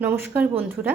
নমস্কার বন্ধুরা,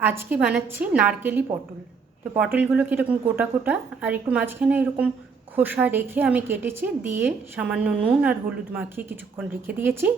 আজকে বানাচ্ছি নারকেলি পটল। তো পটলগুলো কীরকম গোটা গোটা আর একটু মাঝখানে এরকম খোসা রেখে আমি কেটেছি, দিয়ে সামান্য নুন আর হলুদ মাখিয়ে কিছুক্ষণ রেখে দিয়েছি।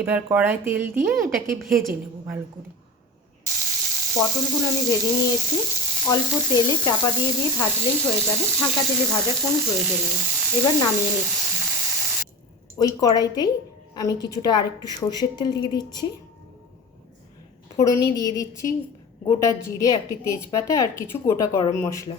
এবার কড়ায় তেল দিয়ে এটাকে ভেজে নেব ভালো করে। পটলগুলো আমি ভেজে নিয়েছি। অল্প তেলে চাপা দিয়ে দিয়ে ভাজলেই হয়ে যাবে। ফাঁকা তেলে ভাজার কোনো প্রয়োজন নেই। এবার নামিয়ে নিচ্ছি। ওই কড়াইতেই আমি কিছুটা আরেকটু সর্ষের তেল দিয়ে দিচ্ছি। ফোড়নে দিয়ে দিচ্ছি। গোটা জিরে, একটি তেজপাতা আর কিছু গোটা গরম মশলা।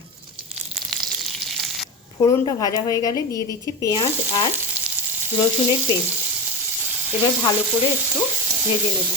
ফোড়নটা ভাজা হয়ে গেলে দিয়ে দিচ্ছি পেঁয়াজ আর রসুনের পেস্ট। এবার ভালো করে একটু ভেজে নেব।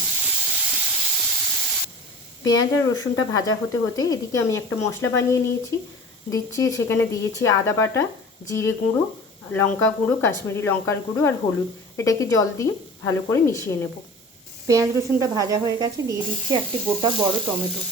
পেঁয়াজ আর রসুনটা ভাজা হতে হতে এদিকে আমি একটা মশলা বানিয়ে নিয়েছি। দিচ্ছি, সেখানে দিয়েছি আদা বাটা, জিরে গুঁড়ো, লঙ্কা গুঁড়ো, কাশ্মীরি লঙ্কার গুঁড়ো আর হলুদ। এটাকে জল দিয়ে ভালো করে মিশিয়ে নেব। পেঁয়াজ রসুনটা ভাজা হয়ে গেছে, দিয়ে দিচ্ছি একটি গোটা বড় টমেটো।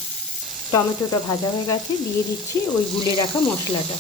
টমেটোটা ভাজা হয়ে গেছে, দিয়ে দিচ্ছি ওই গুলে রাখা মশলাটা।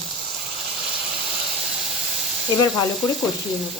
এবার ভালো করে কষিয়ে নেব।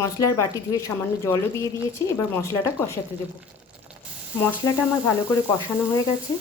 মশলার বাটি ধুয়ে সামান্য জলও দিয়ে দিয়েছি, এবার মশলাটা কষাতে দেবো। মশলাটা আমার ভালো করে কষানো হয়ে গেছে।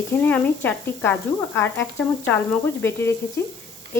এখানে আমি চারটি কাজু আর এক চামচ চালমগজ বেটে রেখেছি,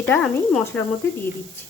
এটা আমি মশলার মধ্যে দিয়ে দিচ্ছি।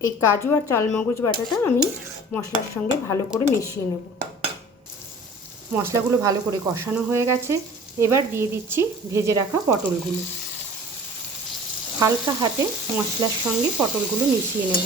এই কাজু আর চালমগজ বাটাটা আমি মশলার সঙ্গে ভালো করে মিশিয়ে নেব। মশলাগুলো ভালো করে কষানো হয়ে গেছে। এবার দিয়ে দিচ্ছি ভেজে রাখা পটলগুলো। হালকা হাতে মশলার সঙ্গে পটলগুলো মিশিয়ে নেব।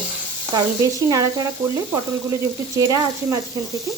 কারণ বেশি নাড়াচাড়া করলে পটলগুলো যেহেতু চেরা আছে মাঝখান থেকে,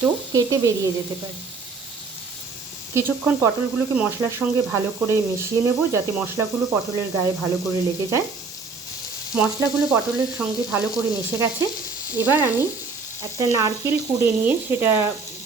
তো কেটে বেরিয়ে যেতে পারে। কিছুক্ষণ পটলগুলোকে মশলার সঙ্গে ভালো করে মিশিয়ে নেব যাতে মশলাগুলো পটলের গায়ে ভালো করে লেগে যায়। মশলাগুলো পটলের সঙ্গে ভালো করে মিশে গেছে। এবার আমি একটা নারকেল কুড়ে নিয়ে সেটা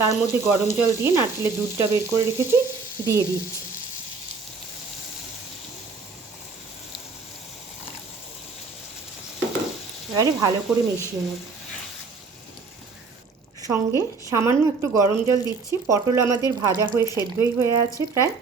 তার মধ্যে গরম জল দিয়ে নারকেলের দুধটা বের করে রেখেছি, দিয়ে দিচ্ছি। এবারে ভালো করে মিশিয়ে নেব। সঙ্গে সামান্য একটু গরম জল দিচ্ছি। পটল আমাদের ভাজা হয়ে সেদ্ধই হয়ে আছে, প্রায়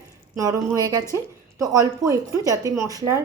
নরম হয়ে গেছে। তো অল্প একটু যাতে মশলার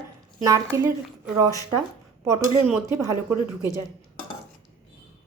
নারকেলের রসটা পটলের মধ্যে ভালো করে ঢুকে যায়।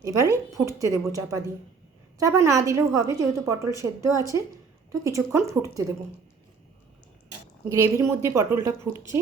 এবারে ফুটতে দেবো চাপা দিয়ে। চাপা না দিলেও হবে, যেহেতু পটল সেদ্ধ আছে, তো কিছুক্ষণ ফুটতে দেবো। গ্রেভির মধ্যে পটলটা ফুটছে,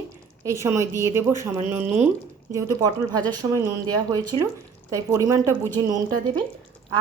এই সময় দিয়ে দেবো সামান্য নুন। যেহেতু পটল ভাজার সময় নুন দেওয়া হয়েছিল, তাই পরিমাণটা বুঝে নুনটা দেবে,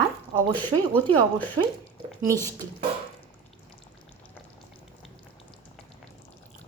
আর অবশ্যই, অতি অবশ্যই মিষ্টি।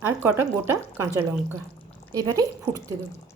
আর কটা গোটা কাঁচা লঙ্কা। এবারে ফুটতে দেবো।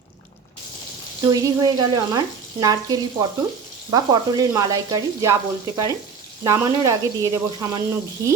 তৈরি হয়ে গেল আমার নারকেলি পটল বা পটলের মালাইকারি, যা বলতে পারে নামানোর আগে দিয়ে দেবো সামান্য ঘি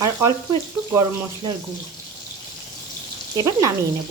আর অল্প একটু গরম মশলার গুঁড়ো। এবার নামিয়ে নেব।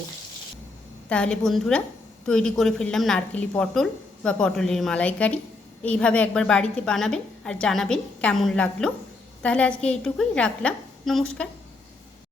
তাহলে বন্ধুরা, তৈরি করে ফেললাম নারকেলি পটল বা পটলের মালাইকারি। এইভাবে একবার বাড়িতে বানাবেন আর জানাবেন কেমন লাগল। তাহলে আজকে এইটুকুই রাখলাম। নমস্কার।